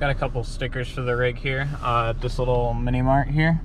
Got a couple stickers for the rig here. Uh, this little mini mart here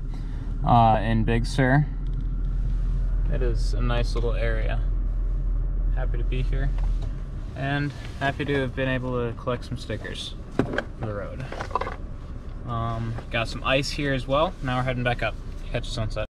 uh, in Big Sur. It is a nice little area. Happy to be here and happy to have been able to collect some stickers for the road. Um, got some ice here as well. Now we're heading back up. Catch sunset.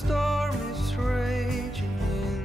Storm is raging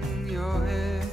in your head,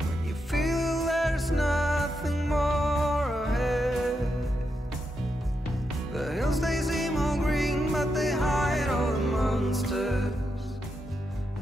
when you feel there's nothing more ahead, the hills they seem all green, but they hide all the monsters.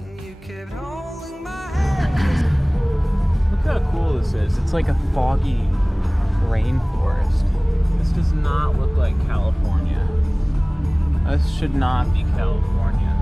And you kept holding my hand. Look how cool this is. It's like a foggy rainforest. This does not look like California. This should not be California.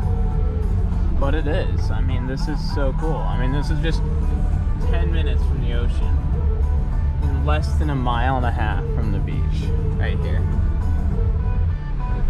But it is. I mean, this is so cool. I mean, this is just 10 minutes from the ocean. And less than a mile and a half from the beach. Right here.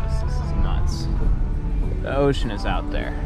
This, this is nuts. The ocean is out there.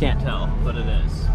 Can't tell, but it is.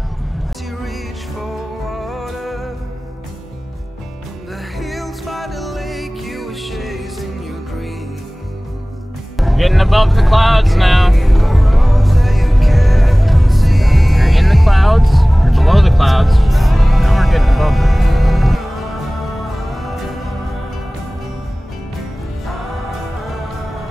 Above the clouds now.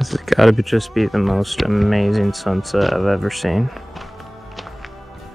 This has got to be just be the most amazing sunset I've ever seen.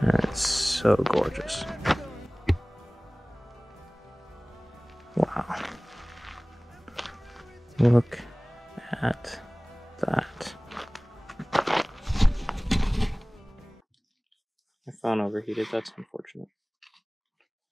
It's so gorgeous. Wow. Look at that. My phone overheated, that's unfortunate.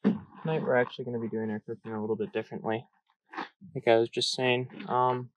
Tonight we're actually going to be doing our cooking a little bit differently. Like I was just saying, um,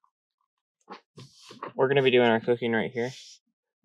we're going to be doing our cooking right here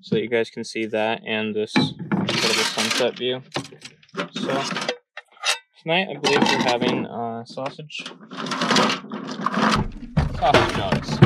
so that you guys can see that and this incredible sunset view. So, tonight I believe we're having uh, sausage. Sausage dogs.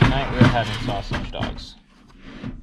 Tonight we're having sausage dogs.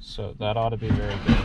So, that ought to be very good.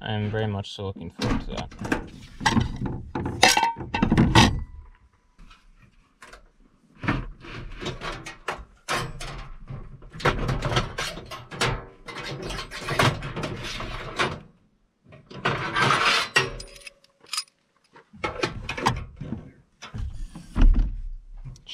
I'm very much so looking forward to that.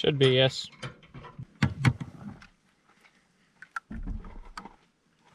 Should be, yes.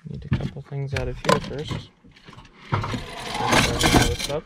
Need a couple things out of here first. This up.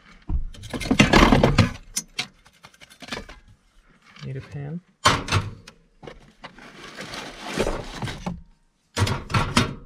Need a pan.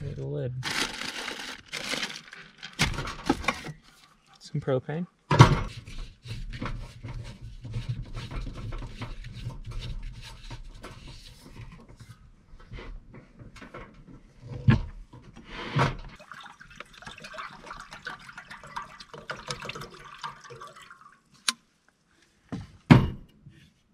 Need a lid. Some propane.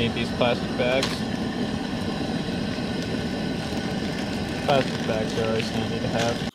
Need these plastic bags. Plastic bags are always handy to have.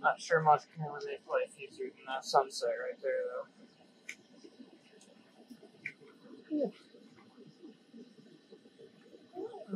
Not sure much can eliminate life easier than that sunset right there, though.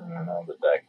I don't know, but that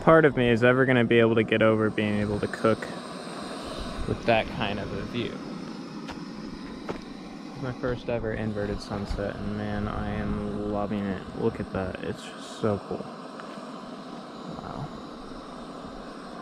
part of me is ever going to be able to get over being able to cook with that kind of a view. My first ever inverted sunset, and man, I am loving it. Look at that, it's just so cool. Wow.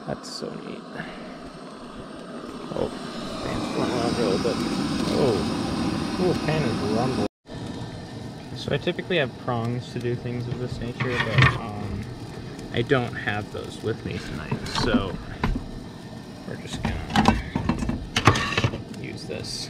That's so neat. Oh, fan's going around a little bit. Oh, oh, pan is rumble. So I typically have prongs to do things of this nature, but um, I don't have those with me tonight, so we're just gonna use this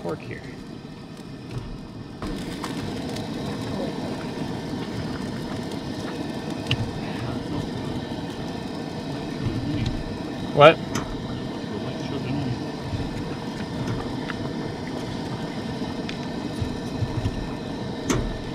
fork here. What?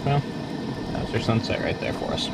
Well, that's your sunset right there for us.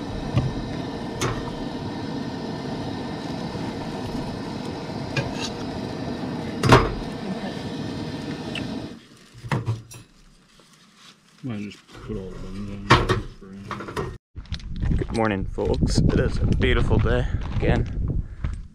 Might just put all the buttons on. for- Good morning, folks. It is a beautiful day again.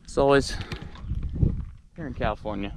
As always, here in California.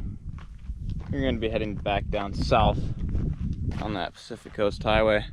We're going to be heading back down south on that Pacific Coast Highway.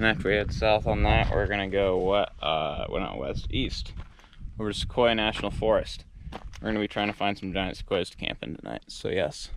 And after we head south on that, we're going to go what? Uh, well, not west, east, over to Sequoia National Forest. We're going to be trying to find some giant sequoias to camp in tonight. So yes,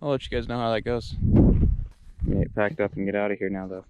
I'll let you guys know how that goes. Get packed up and get out of here now, though.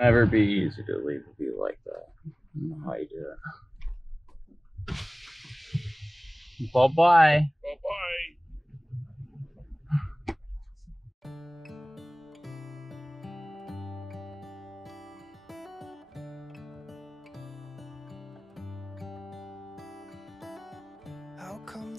Never be easy to leave a view like that. I don't know how you do it. Bye bye.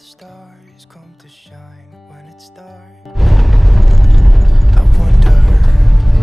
Stars come to shine when it's dark? I wonder.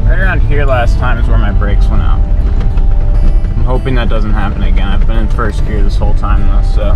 Right around here last time is where my brakes went out. I'm hoping that doesn't happen again. I've been in first gear this whole time though, so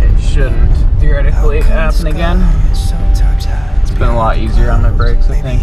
it shouldn't theoretically happen again. It's been a lot easier on the brakes, I think.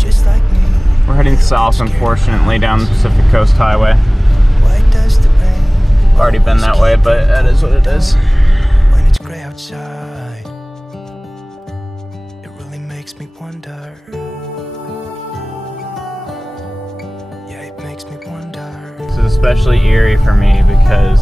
Just like me. We're heading south, unfortunately, down the Pacific Coast Highway. Why does the rain Already been that way, but that is what it is. Wonder. Yeah, it makes me wonder. This is especially eerie for me because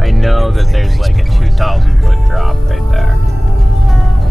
I know that there's like a 2,000 foot drop right there.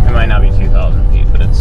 It might not be 2,000 feet, but it's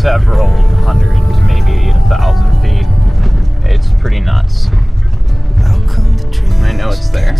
several hundred to maybe a thousand feet. It's pretty nuts. How come the trees I know it's there.